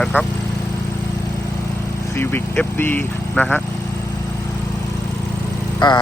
กันครับ Civic FD นะฮะ อ่า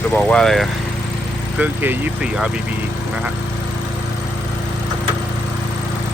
จะบอกว่าอะไรอะเครื่อง K24 RBB นะฮะ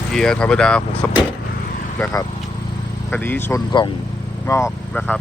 เกียร์ธรรมดา 6 สปีดนะครับคันนี้ชนกล่องนอกนะครับ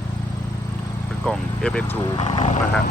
เป็นกล่อง FN2 นะฮะ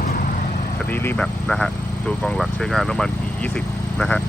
คันนี้รีแมปนะฮะ ตัวกล่องหลักใช้งานน้ำมัน E20 นะฮะ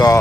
ก็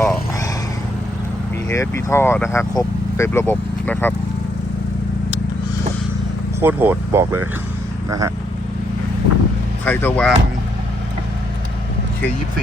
มีเฮดมีท่อนะฮะครบเต็มระบบนะครับ โคตรโหดบอกเลยนะฮะ ใครจะวาง K24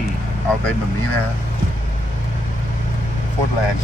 เอาเต็มแบบนี้นะฮะโคตรแรง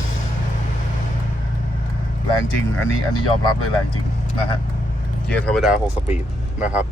แรงจริง อันนี้อันนี้ยอมรับเลยแรงจริงนะฮะ เกียร์ธรรมดา 6 สปีดนะครับ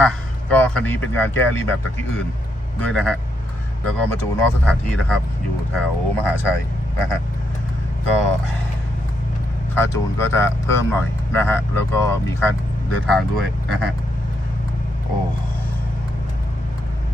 อะ ก็คันนี้เป็นงานแก้รีแมปจากที่อื่นด้วยนะฮะ แล้วก็มาจูนนอกสถานที่นะครับ อยู่แถวมหาชัยนะฮะก็ค่าจูนก็จะเพิ่มหน่อยนะฮะแล้วก็มีค่าเดินทางด้วยนะฮะโอ้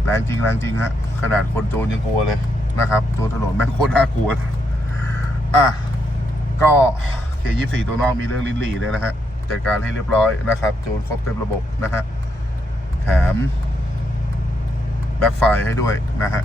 แรงจริงแรงจริงฮะขนาดคนจูนยังกลัวเลยนะครับตัวถนนแม่งโคตรน่ากลัวอะก็เคยี่สี่ตัวนอกมีเรื่องลิ้นหลี่เลยนะฮะจัดการให้เรียบร้อยนะครับจูนครบเต็มระบบนะฮะแถมแบ็คไฟให้ด้วยนะฮะ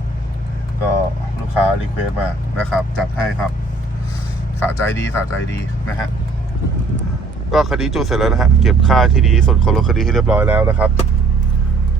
ก็ลูกค้ารีเควสมานะครับ จัดให้ครับ สะใจดีสะใจดีนะฮะก็คันนี้จูนเสร็จแล้วนะฮะ เก็บค่าที่ดีที่สุดของคันนี้ให้เรียบร้อยแล้วนะครับ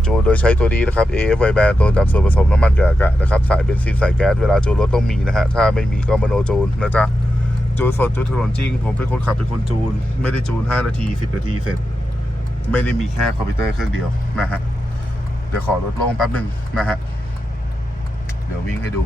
จูนโดยใช้ตัวนี้นะครับ AF ไวแบนตัวจับส่วนผสมน้ำมันกับอากาศนะครับ สายเบนซินสายแก๊สเวลาจูนรถต้องมีนะฮะ ถ้าไม่มีก็มโนจูนนะจ๊ะ จูนสดจูนถนนจริง ผมเป็นคนขับเป็นคนจูน ไม่ได้จูน 5 นาที 10 นาทีเสร็จ ไม่ได้มีแค่คอมพิวเตอร์เครื่องเดียวนะฮะ เดี๋ยวขอลดลงแป๊บหนึ่งนะฮะ เดี๋ยววิ่งให้ดู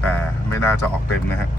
แต่ไม่น่าจะออกเต็มนะฮะ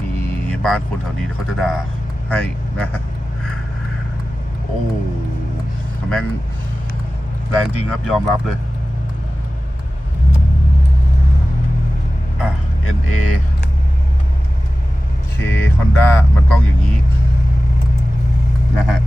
มีบ้านคนแถวนี้เขาจะด่าให้นะฮะโอ้แม่งแรงจริงครับยอมรับเลย อะ NA K Honda มันต้องอย่างนี้ นะฮะ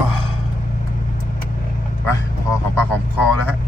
อะไปพอของปากของคอแล้วฮะ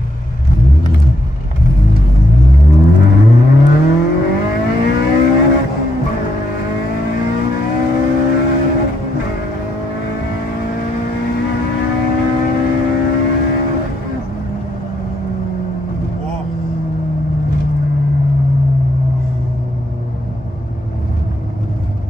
โอ้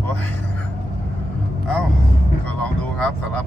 โอ้ยเอ้าก็ ลองดูครับสำหรับ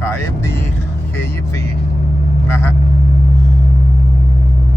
สาย FD K24 นะฮะ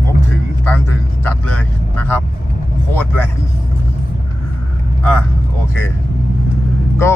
งบถึงตังถึงจัดเลยนะครับ โคตรแรงอะ โอเค ก็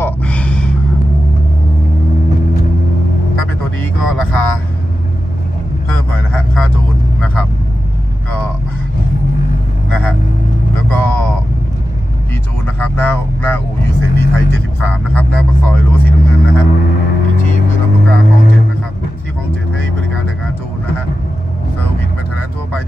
ถ้าเป็นตัวนี้ก็ราคา เพิ่มหน่อยนะฮะ ค่าจูนนะครับ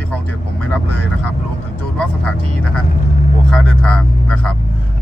คลองเจ็ดผมไม่รับเลยนะครับ รวมถึงจูนนอกสถานที่นะฮะหัวค่าเดินทางนะครับ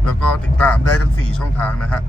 แล้วก็ติดตามได้ทั้ง 4 ช่องทางนะฮะ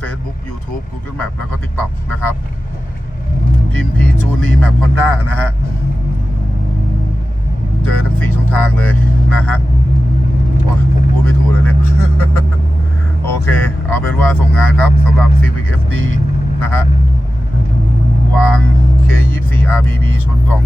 Facebook YouTube Google Map แล้วก็ TikTok นะครับ พิมพ์พีจูนีแมปคอนด้านะฮะ เจอทั้งสี่ช่องทางเลยนะฮะโอ้ผมพูดไม่ถูกแล้วเนี่ย โอเค เอาเป็นว่าส่งงานครับสำหรับ Civic FD นะฮะ วาง K24 RBB ชนกล่อง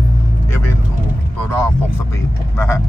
ดอก6สปีดนะฮะ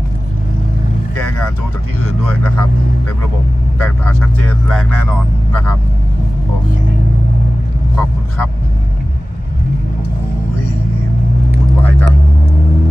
แก้งานโจมจากที่อื่นด้วยนะครับเต็มระบบแตกต่างชัดเจนแรงแน่นอน